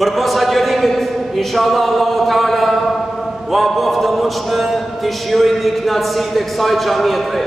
Përpos agjërimit, inshallah Allahu Teala na e bëftë të mundshme t'i shijojni kënaqësitë e kësaj xhamie të re.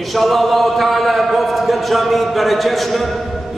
Inshallah Allahu Teala e bëftë këtë xhami të bereqetshme,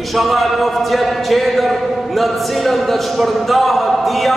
inshallah e bëftë të jetë qendër në të cilën do të shpërndahet dija,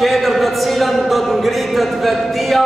qendër në të cilën do të ngritet vetëdija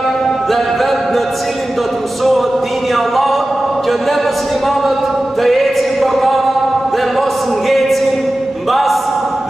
dhe vend në të cilin do të mësohet dini i Allahut që ne muslimanët të ecim përpara dhe mos ngecim Mbas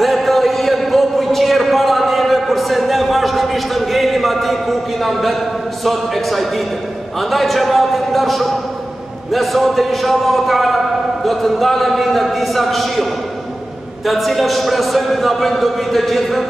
dhe të jenë popujt tjerë para neve kurse ne vazhdimisht të ngelim aty ku kina mbet sot e kësaj dite. Andaj xhemati i ndershëm ne sonte inshallahu teala do të ndalemi në disa këshilla të cilat shpresojmë të na bëjnë dobi të gjithëve,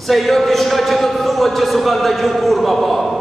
Se jo diçka që do të thuhet që s'e keni dëgju kurrë më parë.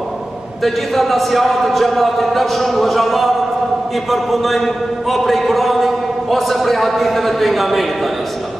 Të gjitha nasihatet xhemat i ndershëm hoxhallarët i përpunojnë o prej Kurani ose prej haditheve të pejgamberit alejhi selam.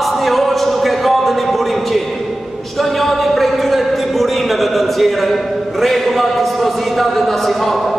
Asnjë hoxhë nuk e ka ndonjë burim tjetër. Çdo njani prej tyre dy burimeve do nxjerrë rregulla, dispozita dhe nasihate.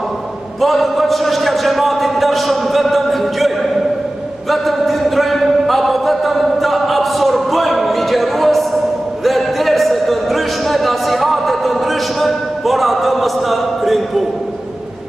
Po nuk është çështja xhemat i ndershëm vetëm ndëgjojmë, vetëm t'i ndërrojmë apo vetëm të absorbojmë ligjërues dhe derse të ndryshme, nasihate të ndryshme, por ato mos na hijnë punë.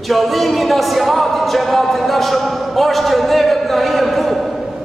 Qëllimi i nasihatit xhemat i ndershëm është që neve të na hijnë punë.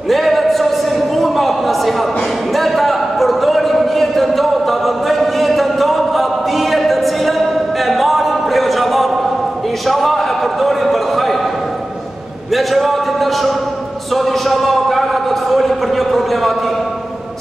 Ne edhe të sosim punë me atë nasihat, ne ta përdorim në jetën tonë, ta vendojmë në jetën tonë atë dije të cilën e marrim prej hoxhallarëve, inshallah e përdorim për hajr. Ne xhemat i ndershëm, sot inshallahu teala do të folim për një problematikë,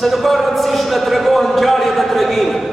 se nuk e rëndësishme të tregohen ngjarje dhe tregime.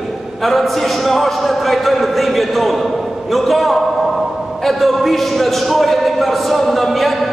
E rëndësishme është të trajtojmë dhimbjet tona. Nuk o e dobishme të shkojë një person në mjek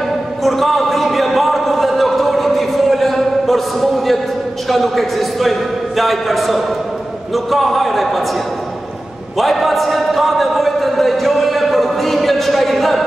kur ka dhimbje barku dhe doktori t'i folë për sëmundjet çka nuk ekzistojnë dhe ai person nuk ka hajër ai pacient. Po ai pacient ka nevojë të ndëgjoje për dhimbjet çka i dhem.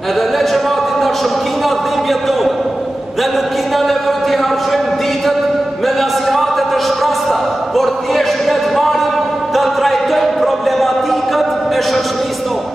Edhe ne xhemat i ndershëm kina dhimbjet tona dhe nuk kina nevojë t'i harxhojmë ditët me nasihate të zbrazëta, por thjesht ne të marrim të trajtojmë problematikat e shoqërisë tonë.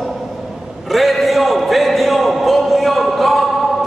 Rrethi jonë, vendi jonë, populli jonë ka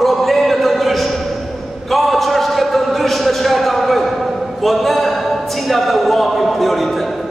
probleme të ndryshme, ka çështje të ndryshme që e tangojnë, po ne cilave u japim prioritet?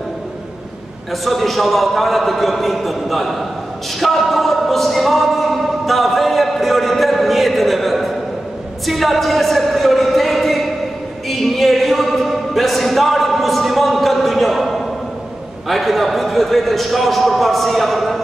E sot inshallahu teala te kjo pikë do të ndal. Çka duhet muslimani ta vejë prioritet në jetën e vet? Cila të jetë prioriteti i njeriut besimtarit musliman në këtë dynja? A e kina pyet vetveten çka është përparësia për ne?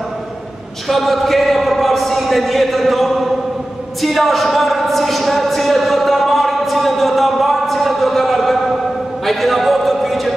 Çka duhet të ketë përparësi në jetën tonë? Cila është më e rëndësishme, cilën duhet ta marrim, cilën duhet ta mbajmë, cilën duhet ta largojmë? A i kena bo këto pyetje?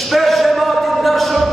Shpesh xhemati i ndershëm,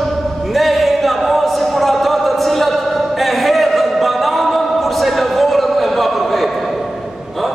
ne jena bo sikur ata të cilët e hedhën bananën kurse lëvorën e mba për vete. Ë?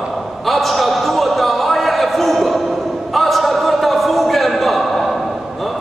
Atë çka duhet ta haje e fugë, atë çka duhet ta fuge e mba. Ë?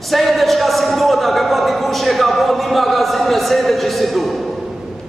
Sende çka s'i duhet a ka ndokush e ka bo një magazin me sende që s'i duhet.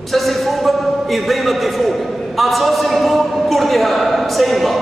Pse s'i fugë? I dhimet t'i fugë. A t'vyjnë kurrë, kur një herë, pse i mba.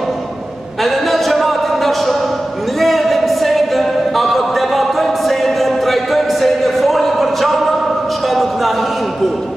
Edhe ne xhemat i ndershëm, mledhim sende, apo debatojmë sende, trajtojmë sende, folim për gjana, çka nuk na vyjnë kurrë.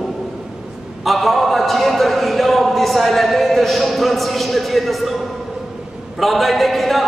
A ka ana tjetër i lamë disa elemente shumë të rëndësishme të jetës tonë? Prandaj ne kina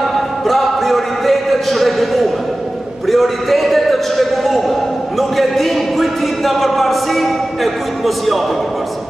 pra prioritete të çrregullume. Prioritete të çrregullume. Nuk e dimë kujt t'i japim përparësi e kujt mos i japim përparësi.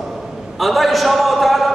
Andaj inshallahu teala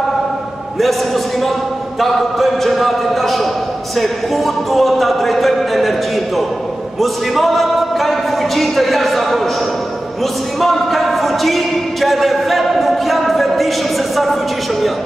ne si muslimanë ta kuptojmë xhemat i ndershëm se ku duhet ta drejtojmë energjinë tonë. Muslimanët kanë fuqi të jashtëzakonshme. Muslimanët kanë fuqi që edhe vetë nuk janë të vetëdijshëm se sa të fuqishëm janë.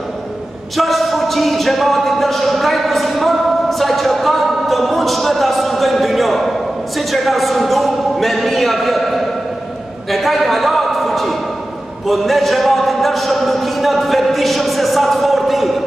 Qashtu fuqi xhemat i ndershëm kanë muslimanët sa që kanë të mundshme ta sundojnë dynjon siç e kanë sundu me mija vjet e kanë hala atë fuqi po ne xhemat i ndershëm nuk jina të vetdijshëm se sa të fortë jina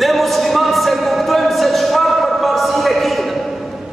ne musliman s'e kuptojmë se çfar përparësi e kina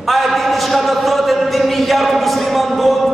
a e dini çka do të thote dy miliard musliman në botë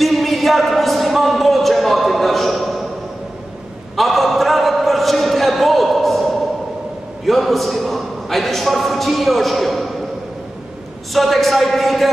dy miliard musliman në botë xhemat i ndershëm Apo tridhjetë për qind e botës jon musliman. A e di çfarë fuqie është kjo? Sot e kësaj dite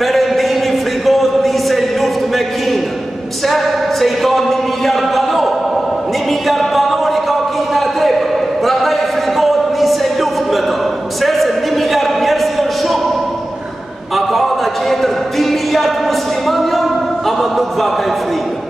perëndimi frikohet të nise luftë me Kinën. Pse? Se i ka një miliard banor. Një miliard banor i ka Kina e tepër. Prandaj i frikohet të nise luftë me ta. Pse? Se një miliard njerëz janë shumë. A ka ana tjetër dy miliard musliman janë, ama nuk ua kanë frikën.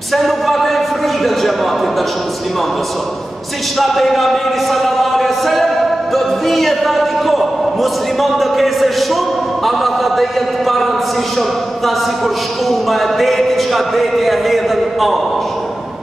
Pse nuk ua kanë frigën xhemat i dashur muslimanëve sot? Siç tha pejgamberi sallallahu alejhi ve sellem, do të vijë tha një kohë, musliman do ketë shumë, ama tha do jenë të parëndësishëm, tha sikur shkumba e detit çka deti e hedh anash.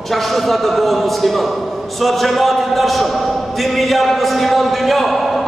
Qashtu tha do bëhen musliman. Sot xhemat i dashur, dy miliard musliman n'dynja,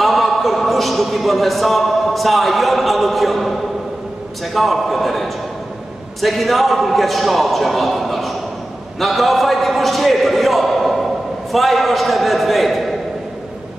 ama kërkush nuk i bën hesap se a jon a nuk jon. Pse ka ardhur kjo derexhe? Pse kina ardhë në këtë shkallë xhemat i dashur? Na ka faj dikush tjetër? Jo! Faji është te vetvetja.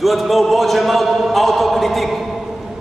Duhet me u bo xhemat autokritik.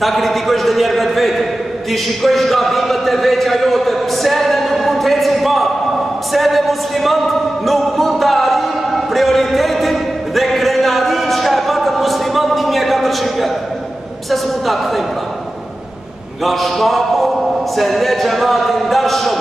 Ta kritikojsh dhe njëherë vetveten. T'i shikojsh gabimet te vetja jote. Pse ne nuk mund të ecim para? Pse ne muslimant nuk mund ta arrijmë prioritetin dhe krenarinë çka e patën muslimant një mijë e katërqind vjet? Pse s'mund ta kthejmë prapë? Nga shkaku se ne xhamat i ndershëm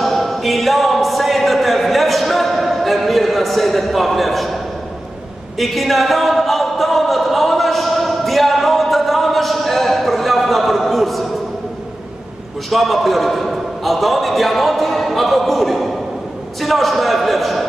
i lamë sendet e vlefshme e mirrna me sendet pavlefshme i kina lanë altanët anësh diamantët anësh e përlahna për gurëzit kush ka ma prioritet altani diamanti apo guri cila është ma e vlefshme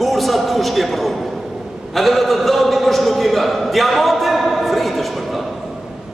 gurëzat tu shkel për rrugë edhe me të dhënë dikush nuk i merr diamantin vritesh për ta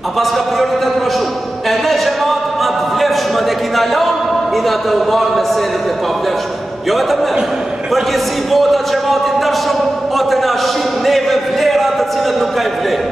A paska prioritet më shumë? E ne xhemat ma të vlefshmët e kina lanë ina tu u marrë me senet e pavlefshme. Jo vetëm ne. Përgjithësi bota xhemat i ndershëm o tu na shit neve vlera të cilat nuk kajnë vlerë.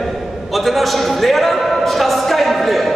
O tu na shit vlera çka s'kajnë vlerë.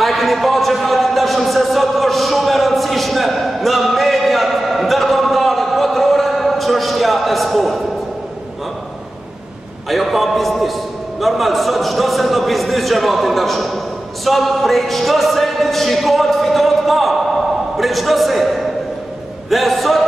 A e kini pa xhemat i ndershëm se sot është shumë e rëndësishme në mediat ndërkombëtare botërore çështja e sportit. Ajo ka biznis. Normal, sot çdo send o biznis xhamat i ndershëm. Sot prej çdo sendi shikohet fitohet para. Prej çdo sendi. Dhe sot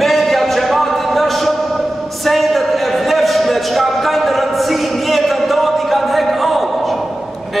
mediat xhamat i ndershëm sendet e vlefshme çka kanë rëndësi n'jetën tonë i kanë hek anash.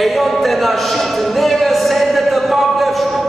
E jon tu na shit neve sendet e pavlefshme.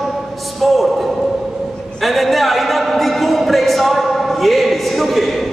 Sportin. Edhe ne a ina të ndikum prej saj? Jemi, si nuk jemi.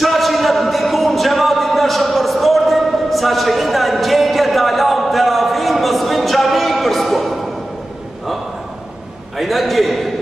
Qaq ina të ndikum xhemat i ndershëm për sportin, sa që ina n'gjendje ta lamë teravinë mos vim n'xhami për sport. Ha? A ina n'gjendje,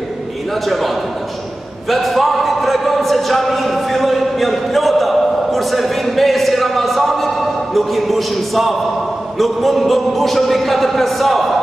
ina xhemat i ndershëm. Vetë fakti tregon se xhamitë fillojnë janë plota, kurse vinë mesi Ramazanit, nuk i mbushim safë. Nuk mund të mbushen ni 4-5 safë.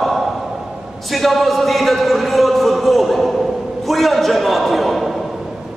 Sidomos ditët kur luhet futbolli, ku jon xhemati jon?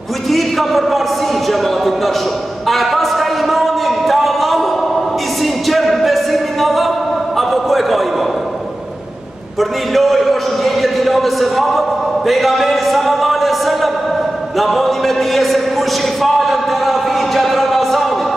Kujt i ka përparësi xhemat i ndershëm? A e paska imanin te Allahu, i sinqert në besimin në Allah, apo ku e ka imanin? Për ni lojë është n'gjendje t'i lanë sevapet, Pejgamberi sallallahu alejhi ve sellem na boni me dije se kush i falën teravih gjatë Ramazanit,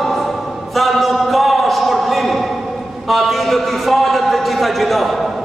tha nuk ka shpërblim, atij do t'i falen të gjitha gjynahët.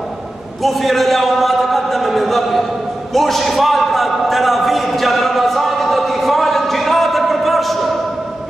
Gufira lahu ma taqaddama min dhanbihi. Kush i fal pra teravitë gjatë Ramazanit do t'i falen gjynahet e përparshme.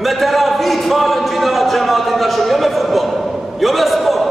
Me teravitë falen gjynahet xhemat i ndershëm jo me futboll, jo me sport.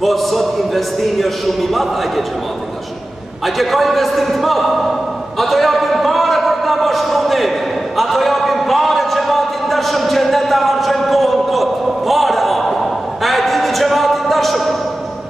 Po sot investimi është shumë i madh aty xhemat i ndershëm. Ai që ka investim të madh, ato japin pare për të na bashku ne. Ato japin pare xhemat i ndershëm që ne ta harxhojmë kohën kot. Pare apo. A e dini xhemat i ndershëm?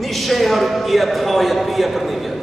Ni shehër i jep haje të pije për ni vjet.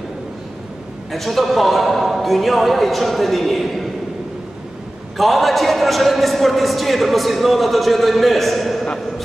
E gjithë ato pare, dynjaja i çon te një njeri. Ka ana qetër është edhe një sportist qetër, po si i thonë atë qetrin, Mes.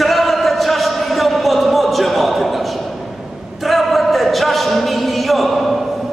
36 milion mot mot xhemat i ndershëm. 36 milion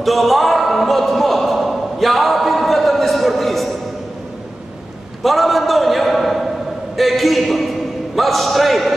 dollar mot mot. Ia japin vetëm një sportist. Para mendoni ekipet ma të shtrenjtë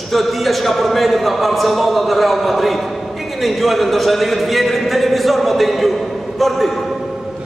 që ta dini çka përmendur nga Barcelona dhe Real Madrid i keni ngju edhe ndoshta edhe ju të vjetrit në televizor po ti ngju përdit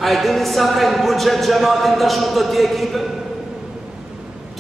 a e dini sa kanë buxhet xhemat i ndershëm këto dy ekipe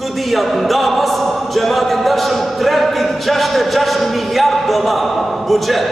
të dyja ndamas xhemat i ndershëm 3.66 miliard dollar buxhet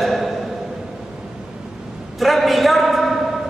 Tre miliardë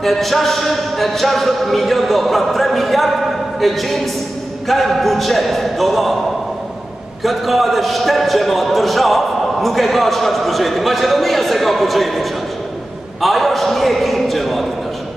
e gjashtëqind e gjashtëdhjetë milionë dollarë, pra tre miliardë e gjysmë kanë buxhet dollarë. Këtë ka edhe shtet xhemat, dërzhava nuk e ka çka është buxheti. Maqedonia s'e ka buxhetin çka është. Ajo është një ekip xhemat i ndershëm.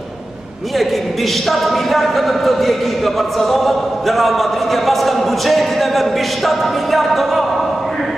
Një ekip mbi shtatë miliardë vetëm këto dy ekipe, Barcelona dhe Real Madridi e paskan buxhetin e vet mbi shtatë miliardë dollarë.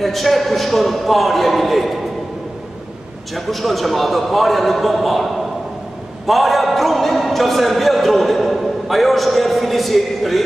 E qe ku shkon parja e miletit? Qe ku shkon xhemat ato parja nuk bon pare parja drunin qoftë se e mbjell drunin ajo është një filiz i ri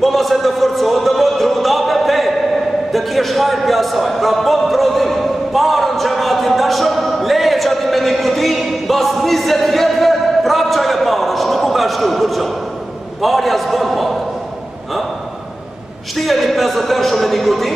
po mbasi të forcohet do bon druni pemë do kesh hajr prej saj pra bon prodhim paren xhemat i ndershëm leje qaty me një kuti mbas njëzet vjetve prap qajo pare është nuk u ka shtu kurgjo parja s'bon pare ha Shtije një pesëdhjetëshe me një kuti,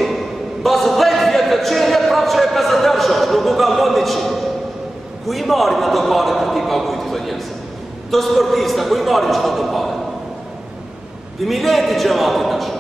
mbas dhjetë vjetëve çelje prapë që e pesëdhjetëshe është nuk u ka bo njëqind. Ku i marrin ato pare për t'i pagujt këto njerëz? Këto sportista ku i marrin gjithë ato pare? Te mileti xhemat i ndershëm.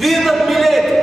Vidhet mileti,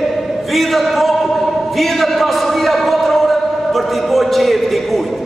vidhet populli, vidhet pasuria botërore për t'i bo qejf dikujt.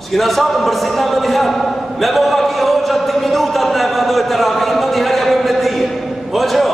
S'kena sabër, bërtitna më njëherë, me bo pak hoxha dy minuta ta vonoj teravinë, më njëherë jemi me dije. Hoxho,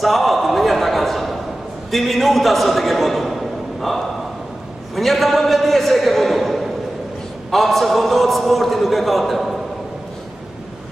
sahati, më njëherë ta kanë sahat. Dy minuta sot e ke vonu. Ha? Më njëherë të bon me dije se ke vonu. A po se vonohet sporti nuk e ka të.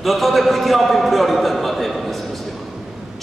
Do të thotë kujt i japim prioritet ne si muslimanë.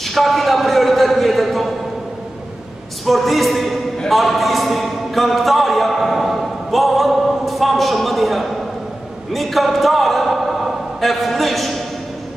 Çka kina prioritet në jetën tonë? Sportisti, artisti, këngëtarja bohen të famshëm menjëherë. Një këngëtare e flliqshme,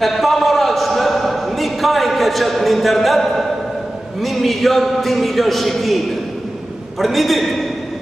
e pamoralshme, një kajnk e qet në internet një milion, dy milion shikime për një ditë.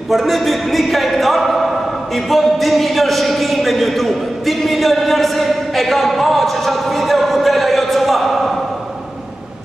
Për një ditë një kajnktar i bën dy milion shikime në youtube. Dy milion njerëz e kanë pa qat video ku del ajo culla.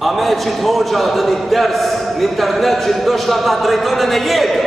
A me qit hoxha dhe një ders në internet që ndoshta ta drejtone në jetë,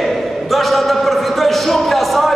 ndoshta të përfitojsh shumë prej asaj,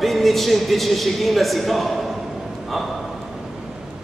bin njëqind, dyqind shikime s'i ka. Ha?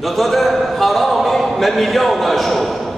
Do të thotë harami me miliona e shumë.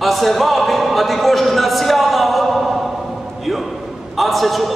A sevabi, a di ku është knaqsia Allahut? Jo, atë s'e qel.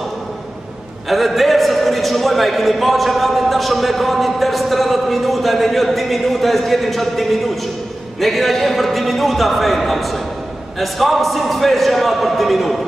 Edhe derset kur i qëllojmë a i keni pa xhemat i ndershëm me ka një ders tridhjetë minuta e me një dy minuta e zgjedhim qat dy minut që ne kena qejf për dy minuta fejn ta mësojmë e ska mësim të fejs xhemat për dy minuta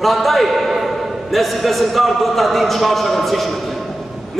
prandaj ne si besimtar do ta dim qka është e rëndësishme te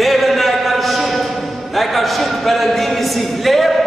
neve na e kanë shit na e ka shit perendimi si vler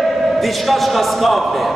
diqka qka ska vler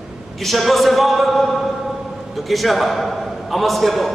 Kishe bo sevap do kishe ha ama ske bo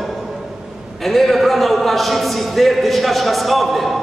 e neve pra na u ka shit si vlerë diçka çka ska vlerë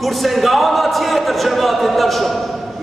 kurse nga ana tjetër xhemat i ndershëm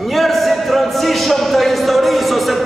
njerzit të rëndësishëm të historisë ose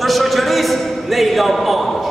të shoqërisë ne i lam anësh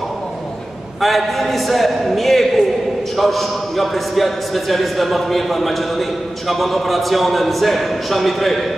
a e dini se mjeku çka është nga pesë-dhjetë specialistëve më të mirë në Maqedoni çka bën operacione në zemër Zhan Mitrevi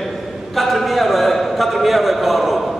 4000 euro 4000 euro ka rrogë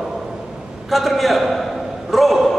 Katër mijë euro rrogë,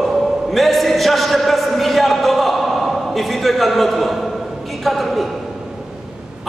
Mesi gjashtëdhjetë e pesë miliardë dollarë i fitoi kanë më të mëdha. Ky katër mijë.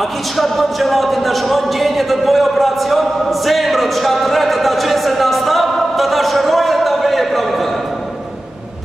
A ky çka të bënë xhemat i ndershëm në gjendje të të bojë operacion zemrën çka të rreh të ta qese në astall të ta shërojë e ta veje prapë në vend.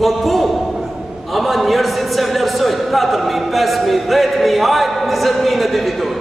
Bon punë. Ama njerëzit s'e vlerësojnë. Katër mijë, pesë mijë, dhjetë mijë, hajt njëzet mijë le të fitojë.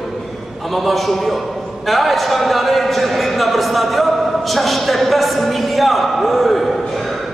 Ama ma shumë jo. E ai çka ngarend gjithë ditën nëpër stadion, 65 miliard, ëëë,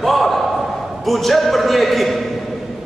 pare, buxhet për një ekip,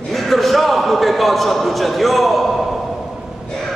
një dërzhavë nuk e ka qat buxhet, jo,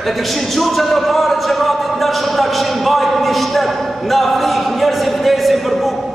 e të kishin çu qato pare xhemat i ndershëm të kishin bajt një shtet, në Afrikë njerëzit desin për bukë,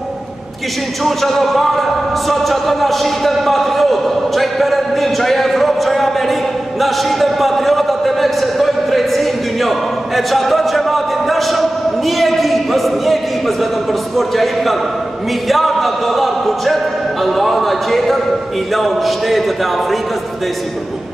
Kishin çu qato pare, sot qato na shiten patriot, qaj perëndim, qaj Evropë, qaj Amerikë, na shiten patriota demek se dojnë drejtësi në dynjo. E qato xhemat i ndershëm, një ekipës, një ekipës vetëm për sport që a i përkan miliarda dollar buxhet, a nga ana tjetër, i lanë shtetet e Afrikës të vdesin për bukë.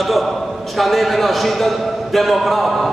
Ato çka neve na shiten demokratët.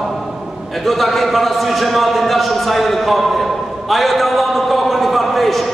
E do ta keni parasysh xhemati i ndershëm se ajo nuk ka vlerë. Ajo te Allah nuk ka për një farë peshe.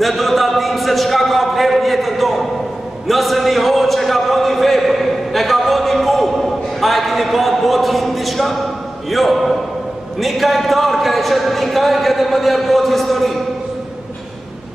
Ne duhet ta dimë se çka ka vlerë në jetën tonë. Nëse një hoxhë e ka bo një vepër, e ka bo një punë, a e keni pa atë bohet diçka? Jo. Një kajgëtar ka këndu një kajgë edhe menjëherë bëhet histori.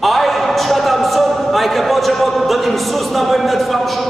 Ai çka ta mëson a e ke pa që ma do ti mësusin a e bëjmë ne të famshëm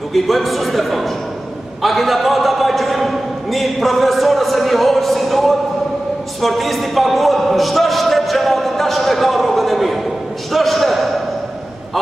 nuk i bëjmë mësus te famshëm a kina pa ta pagujmë ni profesor ose ni hoxhë si duhet sportisti paguhet në çdo shtet xhemat i ndershëm e ka rrogën e mirë çdo shtet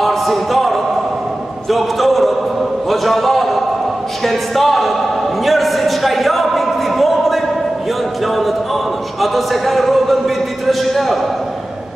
arsimtarët doktorët hoxhallarët shkencëtarët njerzit çka japin këtij populli janë t'lanë anësh ato s'e kanë rrogën mbi dy treshind euro.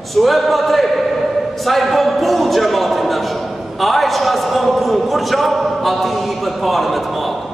Sjellje e padrejtë, se ai bën punë xhemat i ndershëm ai çka s'bën punë kurgjo atij i jipet pare me të madhe.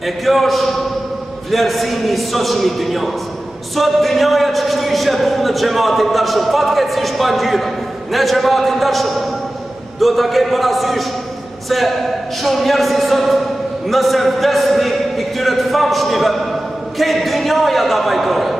E kjo është vlerësimi i sotshëm i dynjasë. Sot dynjaja qështu i sheh punët xhemati i ndershëm fatkeqësisht pa ngjyra. Ne xhemati i ndershëm duhet ta kemi parasysh se shumë njerëz sot nëse vdes ni i këtyre të famshmive krejt dynjaja ta vajtojë.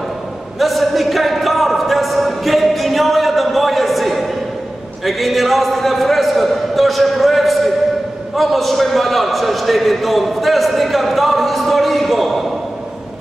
Nëse një kajgëtar vdes krejt dynjaja do mbajë zi. E keni rastin e freskët, Toshe Proeski. O mos shkojmë ma lart që në shtetin tonë vdes një kajgëtar histori e bojnë.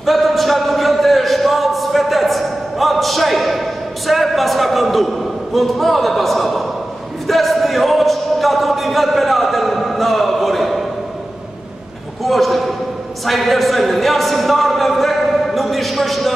Vetëm çka nuk e kanë shpallë svetec, a të shenjtë. Pse paska këndu, punë të madhe paska bo. Vdes një hoxhë katër vetë me pa atë në vorrim. Po ku është ky? Sa i vlerësojmë ne? Një arsimtar ka vdek nuk i shkojsh në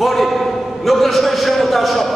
vorim. Nuk do shkojnë shembull ta shoh.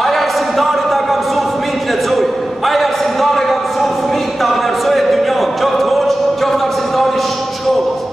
Ai arsimtari ta ka mësu fëmijën të lexojë. Ai arsimtar e ka mësu fëmijën ta vlerësojë dynjën, qoftë hoxh, qoftë arsimtar i shkollës.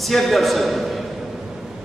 Si e vlerësojmë?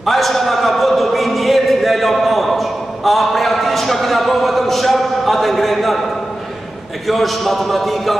Ai shka na ka bo dobi n'jetë ne e lamë anësh a prej atij shka kina bo vetëm sherr atë e ngrejmë nalt e kjo është matematika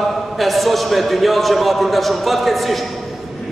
e sotshme e dynjas xhemat i ndershëm fatkeqësisht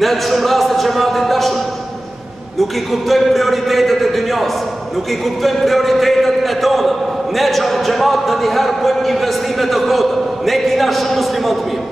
ne në shumë raste xhemat i ndershëm nuk i kuptojmë prioritetet e dynjas nuk i kuptojmë prioritetet e tona ne xhemat ndonjëherë bojmë investime të kota ne kina shumë musliman të mirë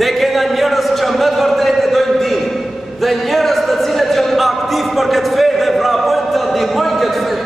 Ne kena njerëz që me vërtet e dojnë dinë dhe njerëz të cilët janë aktiv për këtë fe dhe vrapojnë të ndihmojnë këtë fe.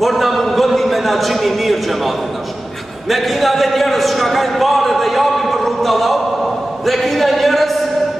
Por na mungon një menaxhim i mirë xhemat i ndershëm. Ne kena dhe njerëz që kanë pare dhe japin për rrugë të Allahut dhe kena njerëz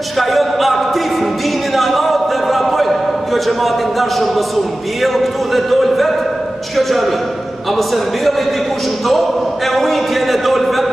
që janë aktiv në dinin e Allahut dhe vrapojnë. Kjo xhemat i ndershëm mos u mbjell këtu dhe dol vet qikjo xhami. A mos e mbjelli dikush në tokë e ujti edhe dol vet?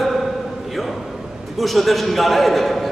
Jo. Dikush duhet që ka rejd për këtë.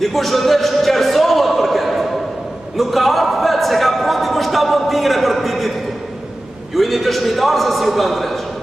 Dikush duhet që djersohet për këtë. Nuk ka ardhë vetë se ka pru dikush ta bon t'lirë për këtë ditë këtu. Ju jeni dëshmitarë se si ju kanë ndreqë.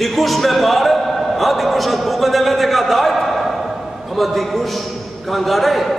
Dikush me pare, ha, dikush atë bukën e vetë e ka dajtë, ama dikush ka nga rejd.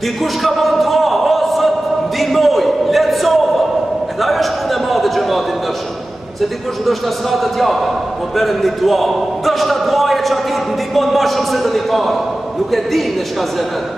Dikush ka bon dua, o Zot ndihmojë, lehtësoje, edhe ajo është punë e madhe xhemat i ndershëm, se dikush ndoshta s'ka të japë, po bërë ni dua, ndoshta duaja e atij të ndihmon ma shumë se doni pare, nuk e dijmë ne çka zë vend,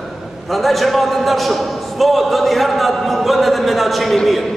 prandaj xhemat i ndershëm, zbohet doniherë neve na mungon edhe menaxhim i mirë,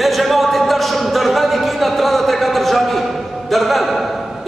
ne xhemat i ndershëm n'Dërven i kina tridhjetë e katër xhami, n'Dërven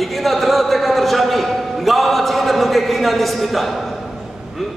i kina tridhjetë e katër xhami, nga ana tjetër nuk e kina ni spital, hm.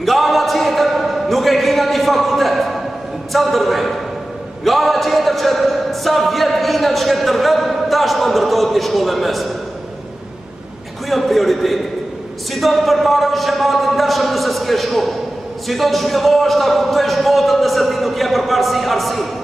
Nga ana tjetër, nuk e kina një fakultet në qit Dërven. Nga ana tjetër qe sa vjet jina në qët Dërven, tash po ndërtohet një shkollë e mesme. E ku janë prioritetet? Si do të përparosh xhemat i ndershëm nëse s'ke shkollë? Si do të zhvillohesh ta kuptojsh botën nëse ti nuk i jep përparësi arsimit?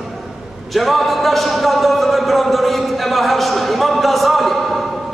Xhemat i ndershëm ka ndodhur në perandoritë e mëhershme. Imam Gazali,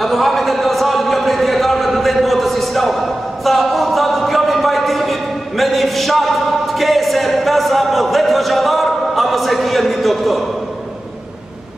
Ebu Hamid El Gazali, një prej dijetarëve të mëdhenj të botës islame, tha, Unë tha nuk jam i pajtimit në një fshat të kesë pesë apo dhjetë hoxhallarë, a mos ta kenë një doktor.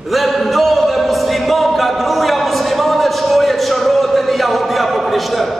Dhe të ndodhë muslimanka, gruaja muslimane të shkojë e të shërohet te një jahudi apo krishterë.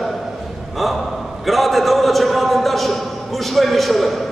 Ha? Gratë e tona, xhemat i ndershëm, ku shkojmë i shërojmë?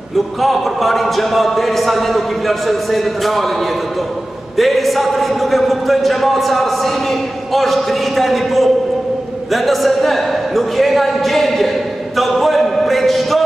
Nuk ka përparim xhemat deri sa ne nuk i vlerësojmë senet reale në jetën tonë. Deri sa të rinjtë nuk e kuptojnë xhemat se arsimi është drita e një populli. Dhe nëse ne nuk jena në gjendje të bëjmë prej çdo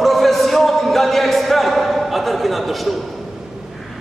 profesioni nga një ekspert, atëherë kena dështu.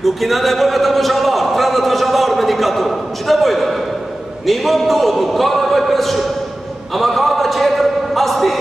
Nuk kena nevojë vetëm hoxhallarë, tridhjetë hoxhallarë në një katund. Ç'të bëjnë ato? Një imam duhet, nuk ka nevojë pesëqind. Ama ka ana tjetër, as ti.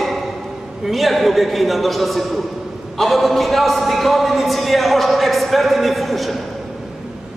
Mjek nuk e kina ndoshta si duhet. Apo nuk kina as dikanin i cili a është ekspert i një fushe.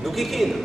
Nuk i kina.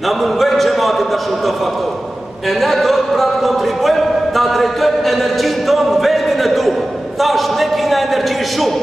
Na mungojnë xhemat i ndershëm këto faktorë. E ne duhet pra të kontribuojmë ta drejtojmë energjinë tonë në vendin e duhur. Tash ne kina energji shumë.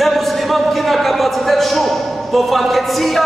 Ne muslimanët kina kapacitet shumë. Po fatkeqësia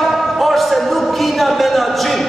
është se nuk kina menaxhim.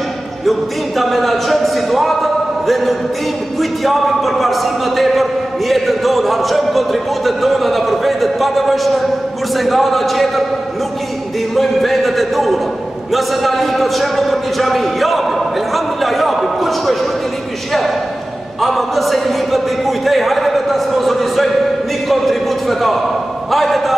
Nuk dimë ta menaxhojmë situatën dhe nuk dimë kujt t'i japim përparësi më tepër në jetën tonë. Harxhojmë kontributet tona nëpër vende të panevojshme, kurse nga ana tjetër nuk i ndihmojmë vendet e duhura. Nëse na lipin për shembull për një xhami, japim, elhamdulillah japim, ku t'shkojsh t'i lipish jep. Ama nëse i lipet dikujt, ej, hajde me ta sponsorizojmë një kontribut fetar, hajde ta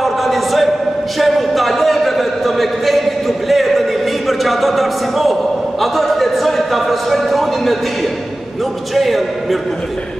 organizojmë, shembull, talebeve të mektebit t'u blehet një libër që ato t'arsimohen, ato të lexojnë, ta freskojnë trunin me dije. Nuk gjejën mirëkuptim.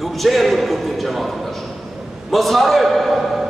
Nuk gjejën mirëkuptim xhemat i ndershëm. Mos harrojmë,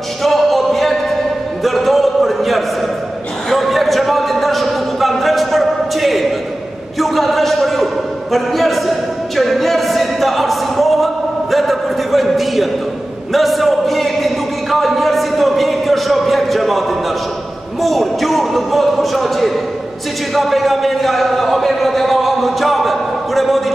çdo objekt ndërtohet për njerëzit. Ky objekt xhemat i ndershëm nuk u ka ndreq për qenjët. Ky u ka ndreq për ju, për njerëzit, që njerëzit të arsimohen dhe të kultivojnë dijen në të. Nëse objekti nuk i ka njerëzit, objekt, ky është objekt, xhemat i ndershëm. Mur, gur, nuk bëhet kurgjë tjetër, siç i tha pejgamberi a, Omer radijallahu anhu Qabes, kur e puthi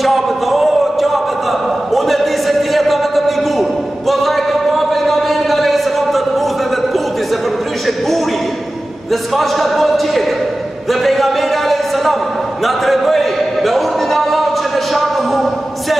Qaben, tha, O, Qabe, tha, unë e di se ti je tha vetëm një gur, po tha e kam pa pejgamberin alejhi selam të tu t'puth edhe të puthi, se përndryshe gur je, dhe s'ka çka të bëhet tjetër. Dhe pejgamberi alejhi selam na tregoi me urdhrin e Allahut xhel-le shanuhu, se,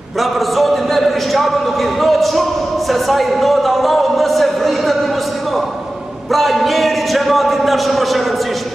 Pra për Zotin me u prish Qabja nuk idhnohet shum se sa idhnohet Allahu nëse vritet një musliman. Pra njeri xhemat i ndershëm është e rëndësishme.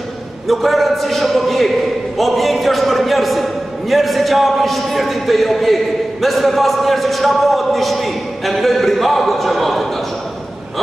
Nuk ë e rëndësishëm objekti. Objekti është për njerzit. Njerzit që japin shpirtin atij objektit. Me s'me pas njerzit çka bohet ni shpi? E mblojn mrimangat xhemat i ndershëm.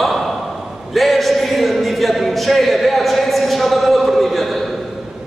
Ë? Leje shpin ni vjet mçele veja çelësin çka do bohet për ni vjet ai.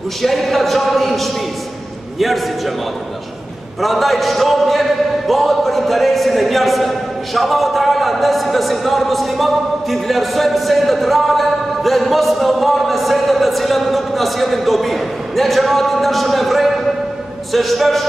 Kush ja i ka xhanin shpis? Njerzit xhemat i ndershëm. Prandaj çdo mjet bëhet për interesin e njerëzve. Inshallahu Teala ne si besimtarë muslimanë t'i vlerësojmë sendet reale dhe mos me u marrë me sende të cilat nuk na sjellin dobi. Ne xhemat i ndershëm e vrejmë se shpesh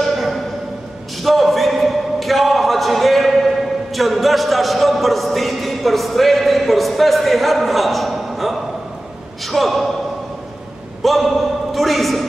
çdo vit ka haxhilerë që ndoshta shkon për s'diti, për s'treti, për s'pesti herë në haxh, ha? Shkon. Bën. Turizëm.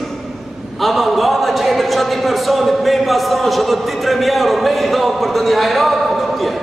Ama nga ana tjetër që atij personit me i pas thënë qeto dy tre mijë euro me i dhënë për ndonjë hajrat nuk t'i jep.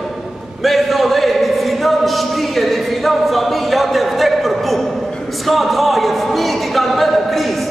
Me i thonë ej një filan shtëpie një filan familje ka vdek për bukë. S'ka të haje fëmijët i kanë mbetë në krizë.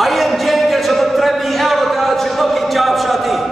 A je në gjendje qeto tre mijë euro të ajo që do t'i japsh atij.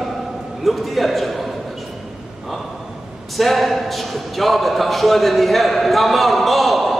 Nuk t'i jep xhemat i ndershëm. Ha? Pse? Se Qaben ta shoh edhe një herë, ka marrë malli!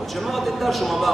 O xhemat i ndershëm, bre,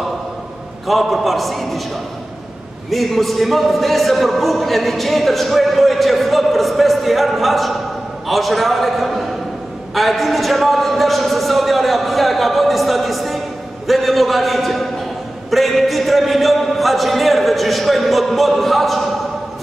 ka përparësi diçka. Një musliman t'vdese për bukë e një qeter shkoj e bojë qejf për s'pesti herë në haxh, a është reale kjo? A e dini xhemat i ndershëm se Saudi Arabia e ka bërë një statistikë dhe një llogaritje. Prej 2-3 milion haxhilerëve që shkojnë mot n'mot në haxh,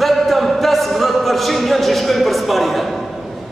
vetëm 15% janë që shkojnë për së pari herë.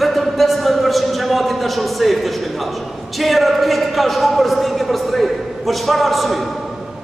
Vetëm pesëmbëdhjetë për qind xhemat i dashur sefte shkojnë haxh. Qerët krejt kan shku për s'dyti për s'treti. Për çfarë arsye?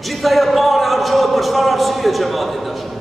Gjithë ajo pare harxhohet për çfarë arsye xhemat i dashur?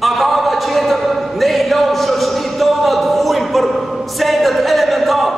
A nga ana tjetër? Ne i lëm shoqnitë tona të vujnë për sendet elementar.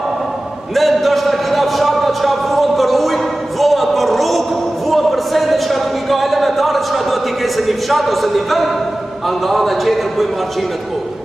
Ne ndoshta kina fshatra çka vuan për ujë, vuan për rrugë, vuan për sendet çka nuk i ka elementare çka duhet t'i kese një fshat ose një vend, a nga ana tjetër bëjmë harxhime të kota.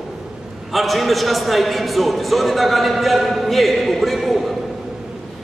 Harxhime çka s'na i lip Zoti, Zoti ta ka lip njëherë, njëherë u kry puna.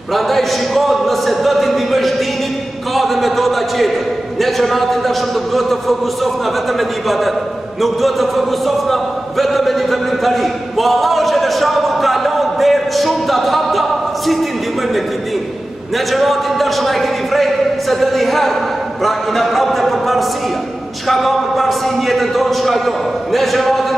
Prandaj xhemat nëse do t'i ndihmojsh dinit, ka edhe metoda tjetër. Ne xhemat i dashur nuk duhet të fokusofna vetëm me një ibadet, nuk duhet të fokusofna vetëm me një veprimtari, po Allahu xhele shanuhu ka lanë derë t'shumta t'hapta si t'i ndihmojmë ne këtij dini. Ne xhemat i ndershëm a e keni vrejtë se donjëherë, pra jena prapë te përparësia. Çka ka përparësi n'jetën tonë, çka jo. Ne xhemat i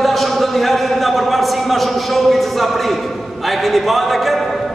ndershëm donjëherë i nep përparësi ma shumë shokit se sa prindit. A e keni pa edhe këtë?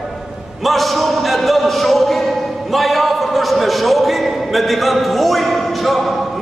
Ma shumë e don shokin, ma i afërt është me shokin, me dikën të huj, çka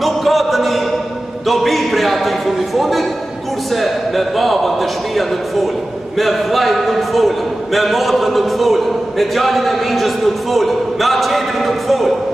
nuk ka donjë dobi prej atij fundi fundit, Kurse me babën te shpija nuk folën, me vllain nuk folën, me motrën nuk folën, me djalin e mixhës nuk folën, me atë tjetrin nuk folën.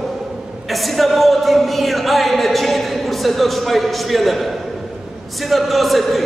E si na moti mirë ai me tjetrin kur s'e do të shpaj shpijen e vet. Si do dose ty.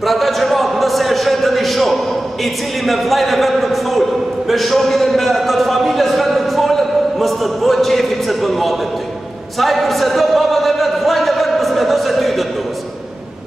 Prandaj xhemat nëse e shen ti një shok, i cili me vllain e vet nuk folën, me shokin e me atë të familjes vet nuk folën, mos të të bohet qejfi pse të bën muhabet ty. Se ai kur s'e do babën e vet vllajn e vet mos mendo se ty do të dose.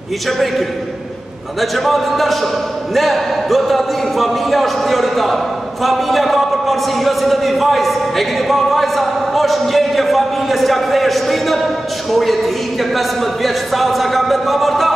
Hiqe prej kreje. Prandaj xhemat i ndershëm, ne duhet ta dimë familja është prioritar. Familja ka përparësi, jo si donjë vajzë, e keni pa vajza, është n'gjendje familjes t'ja ktheje shpinën, të shkoje të hike 15 vjeç cauca ka mbet pa martu.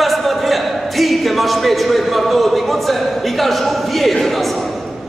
15 vjeç, të hike ma shpejt shkoje të martohet dikun se i kan shku vjetët asaj.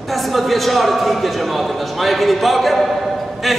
Pesëmbëdhjetë vjeçare të hike xhemat i dashur a e keni pa ke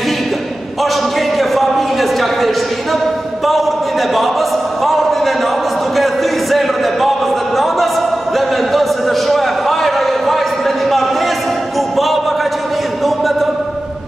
hikën. Është n'gjendje familjes t'ja ktheje shpinën pa urdhnin e babës, pa urdhnin e nanës duke e thyj zemrën e babës dhe të nanës dhe mendon se të shohë hajër ajo vajzë me një martesë ku baba ka qenë idhnum me të?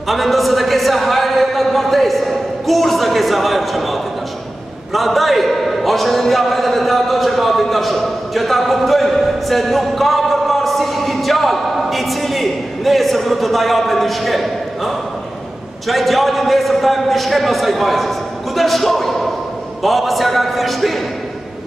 A mendon se të kese hajër ajo n'at martesë? Kurrë s'do kese hajër xhemat i dashur. Prandaj, është edhe një apel edhe te ato xhemat i dashur, që ta kuptojnë se nuk ka përparësi një djalë i cili nesër mund të ta jape një shkelm, ë? Që ai djali nesër ta jep një shkelm asaj vajzës. Ku do shkojë? Babës ja ka kthy shpinë.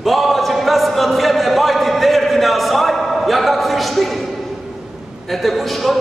Baba që pesëmbëdhjetë vjet e bajti dertin e asaj, ja ka kthy shpinë. E te kush shkon?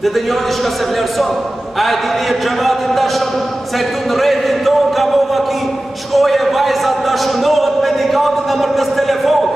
Te donjani çka s'e vlerëson. A e dini xhemat i ndershëm, se këtu në rrethin tonë ka bo vaki, shkoj e vajza të shoqnohet me dikani përmes telefon,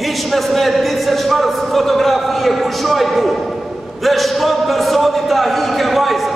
hiç mos me e ditë se çfarë fotografie ku shoj ku, dhe shkon personi ta hik e vajza.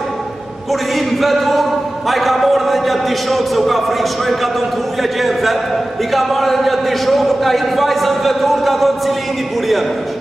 Kur hin n'vetur, ai ka marrë dhe nja dy shokë, se u ka frikë shkojnë ka thonë kruja që e vetë, i ka marrë dhe nja dy shokë, ka hi vajza n'vetur, ka thonë cili i një burjenë.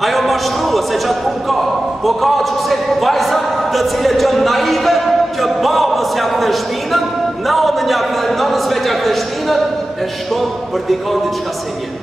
Ajo ma shkrua se qatë punë ka, po ka qësi vajza të cilat janë naive, që babës ja kthen shpinën, nanën ja kthen, nanës vet ja kthen shpinën, e shkon për dikon çka s'e njeh.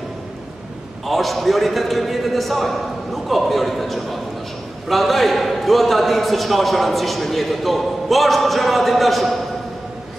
A është prioritet kjo n'jetët e saj? Nuk ka prioritet xhemat i ndershëm. Prandaj, duhet ta dimë se çka është rëndësishme n'jetën tonë. Po ashtu xhemat i ndershëm.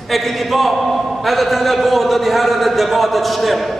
E keni pa, edhe delegohen ndonjëherë edhe debate shterpë.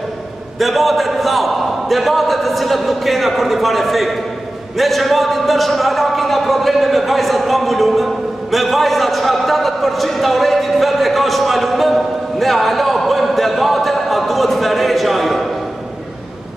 Debate të thatë, debate të cilat nuk kena kurrnjëfarë efekti. Ne xhemat i ndershëm hala kena probleme me vajza t'pambulume, me vajza çka tetëdhjetë për qind të avretit vet e ka shpalume, ne hala bëjmë debate a duhet ferexhja a jo.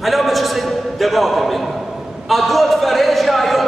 Hala me qësi debate jemi, a duhet ferexhja a jo,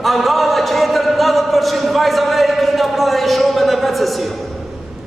a nga ana tjetër nëntëdhjetë për qind vajzave i kina pra dhe i shohim dhe vetë se si jon.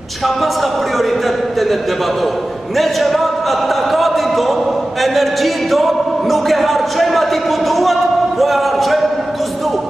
Çka paska prioritet te ne debatohet? Ne xhemat atë takatin tonë, energjinë tonë nuk e harxhojmë ati ku duhet, po e harxhojmë ku s'duhet.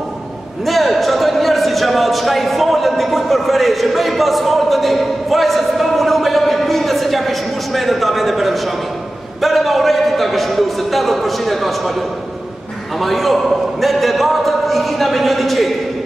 Ne, qato njerëzi xhemat, çka i folën dikujt për ferexhe, me i pas folë doni vajzës, me u mulu me jom i bindun se t'ja kish mbush menën ta vene barem shami. Barem avretin ta kish mlu se tetëdhjetë për qind e ka shpalu ama jo ne debatet i kina me njëri-tjetrin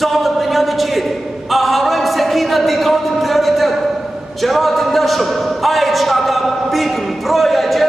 zohet me njëri-tjetrin a harrojmë se kina dikanin prioritet Xhemat i ndershëm ai çka ka pik n'prroj atje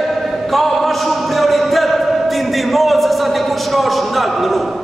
ka ma shumë prioritet t'i ndihmohet se sa dikush çka është nalt në rrugë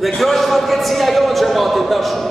Dhe kjo është fatkeqësia jonë xhamat i ndershëm.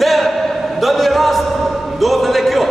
Në ndonjë rast ndodh edhe kjo.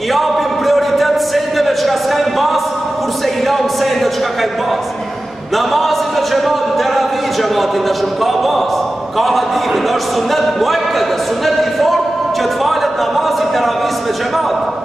I japim prioritet sendeve çka s'kajnë bazë, kurse i lamë sende çka kajnë bazë. Namazi me xhamat, teravi, xhamat i ndershëm ka bazë, ka hadithe, dhe është sunnet muekede, sunnet i fortë që të falet namazi teravisë me xhamat.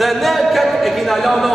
Dhe ne këtë e kina lanë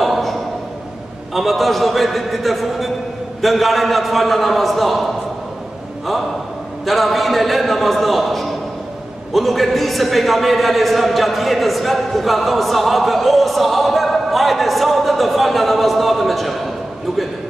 Ama tash do vetë dhetë ditë e fundit dhe ngarendin ta falin namaz natës. Ha? Teravinë e lenë, namaz natës. Unë nuk e di se pejgamberi a.s. gjatë jetës vet u ka thonë sahabe, o sahabe, hajde sante të falim namaz nate me xhemat. Nuk e di.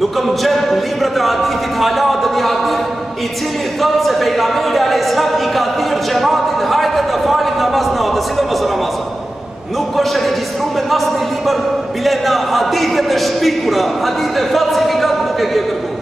Nuk kam gjetë n'librat e hadithit hala dhe një hadith i cili thotë se pejgamberi alayhis salam i ka thirrë xhamatin hajde ta falim namaz natës, sidomos n'Ramazan. Nuk është e regjistrume në asnjë libër bile në hadithe të shpikura, hadithe falsifikat nuk e ke kërku.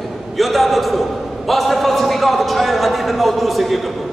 Jo te ato të forta. Po as te falsifikat çka janë hadithe maudhu s'e ke kërku.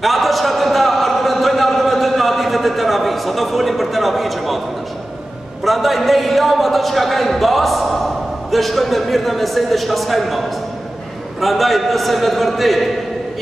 E ato çka argumentojnë, argumentojnë me hadithet e teravis. Ato folin për teravi që ma të nëshë. Prandaj, ne i lamë ato çka kanë bazë, dhe shkojnë mirremi me sende çka s'kanë bazë. Prandaj, nëse me të vërtet,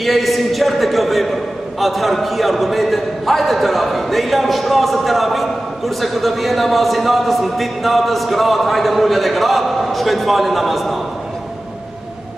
je i sinqertë te kjo vepër, atëherë ki argumente, hajde teravi, ne i lamë shprazët teravi, kurse kur të vjen namazi i natës, në ditë natës, gratë, hajde madje edhe gratë, shkojnë të falin namaz natës.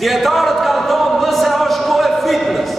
Dijetarët kanë thënë nëse është kohë e fitnes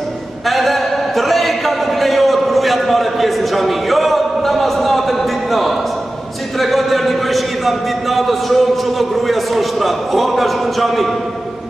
edhe dreka nuk lejohet gruaja të marrë pjesë në xhami jo namaz natën ditë natës si tregon njëri po shihja n'ditë natës çohem qëllon gruaja s'o n'shtrat po ka shku në xhami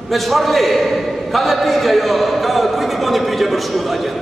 me çfarë leje a më pyti jo kujt i boni pyetje për me shku atje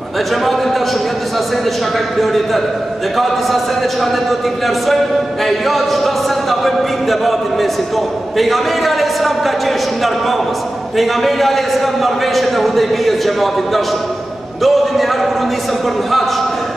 Prandaj xhamati i ndershëm janë disa sende çka kanë prioritet dhe ka disa sende çka ne duhet t'i vlerësojmë e jo çdo send ta bëjmë pikë debati në mesin tonë. Pejgamberi alejhi selam ka qenë shumë largpamës. Pejgamberi alejhi selam marrëveshjen e Hudejbijës xhamati i ndershëm ndodhi një herë kur u nisën për në haxh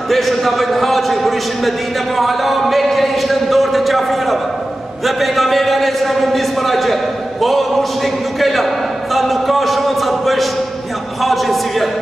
deshën ta bëjnë haxhin kur ishin në Medinë po hala Mekja ishte në dorë të kafirëve. Dhe Pejgamberi alejhi selam u nis për haxhet, po mushrikët nuk e lanë, tha nuk ka shanca të bëjsh haxhin sivjet.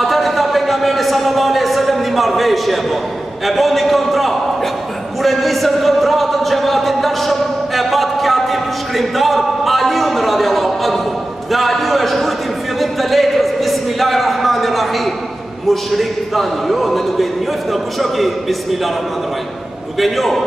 Atëherë i tha Pejgamberi sallallahu alejhi ve selem një marrëveshje e bo, e bo një kontratë, kur e nisën kontratën xhemat i ndershëm e pat katib shkrimtar Aliun radijallahu anhu, dhe Aliu e shkrujti në fillim të letrës bismillah rahman rahim, mushrikët thanë jo ne nuk e njofim kush o ki bismillah rahman rahim, Nuk e njoh.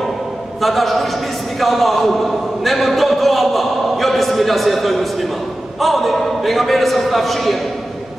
Tha ta shkrush bismika Allahume, në emër tënd o Allah, jo bismila si e thojnë muslimanët. Ani, pejgamberi sa tha fshije,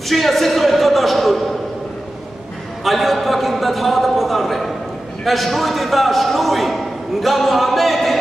fshije si thojnë këto ta shkrush. Aliut pak i mbet hatri po tha rri. E shkrujt i tha shkruj nga Muhamedi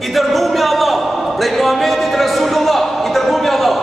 i dërgum i Allah, prej Muhamedit Resulullah i dërgum i Allah.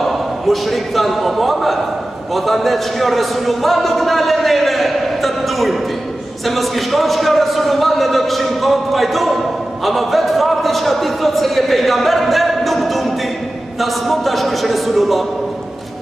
Mushrikët thanë po Muhamed, po thanë ne shkaku Resulullah nuk na len neve me të dujmë ti. Se mos kish kon shkak Resulullah ne do kishim kon të pajtum, ama vet fakti çka ti thu se je pejgamber ne nuk të dum ti, tha s'mund ta shkrush Resulullah,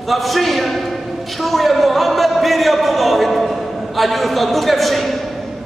tha fshije, shkruje Muhammed biri i Abdullahit, Aliu thot nuk e fshi,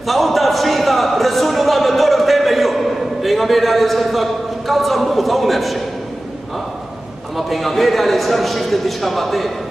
tha un ta fshi, tha Resulullah me dorën teme jo, pejgamberi alejhi selam thot kallxoma mu, tha un e fshi, a? Ama pejgamberi alejhi selam shihte diçka ma tepër.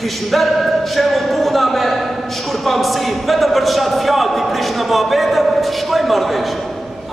Kish mbet shembull puna me shkurtpamsi vetëm për të shat fjalë ti prish muhabetin shkon marrëveshje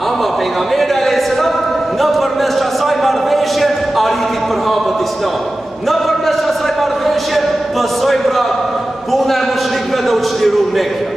ama pejgamberi alejhi selam nëpërmes qasaj marrëveshje arriti të përhapet islami nëpërmes qasaj marrëveshje pësoi pra puna e mushrikëve dhe u çliru Meka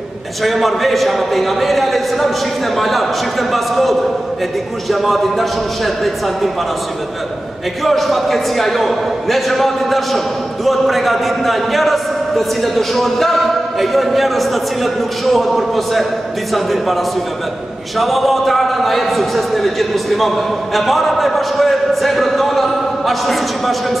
e qajo marrëveshje ama pejgamberi alejhi selam shifte ma lart shifte mbas kohe e dikush xhamati ndershëm sheh dhjetë santim para syve të vet. E kjo është fatkeqësia jonë. Ne xhamat i ndershëm duhet pregatit njerëz të cilët të shohën lart e jo njerëz të cilët nuk shohët përpose disa centim para syve vet. Inshallah Allahu Teala na jep sukses neve gjithë muslimanëve. E para t'i bashkojë zemrat tona ashtu siç i bashkojmë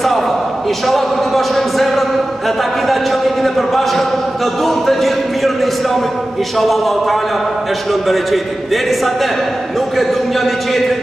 safat. Inshallah kur t'i bashkojmë zemrat e ta kina qëllimin e përbashkët të duam të gjithë mirën e Islamit. Inshallah Allahu Teala e lshon bereqetin. Derisa ne nuk e duam njëri tjetrin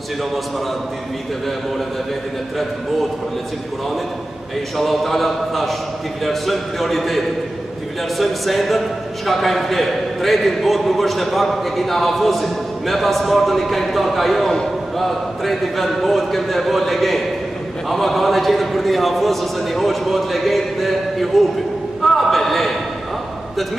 Sidomos para dy viteve e more dhe vendin e tretë në botë për lexim të Kuranit, e inshallahu teala thash t'i vlerësojmë prioritetet, t'i vlerësojmë sendet, çka kanë vlerë, treti në botë nuk është e pak e kina hafëzin, me pas marrë një kengtar ka jonë, pra treti vend në botë kem me bo legjendë, ama ka ana tjetër për një hafëz ose një hoxhë bëhet legjendë dhe i hupim, a be leje, a, të të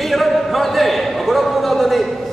mirën, ha leje, a kura puna të një.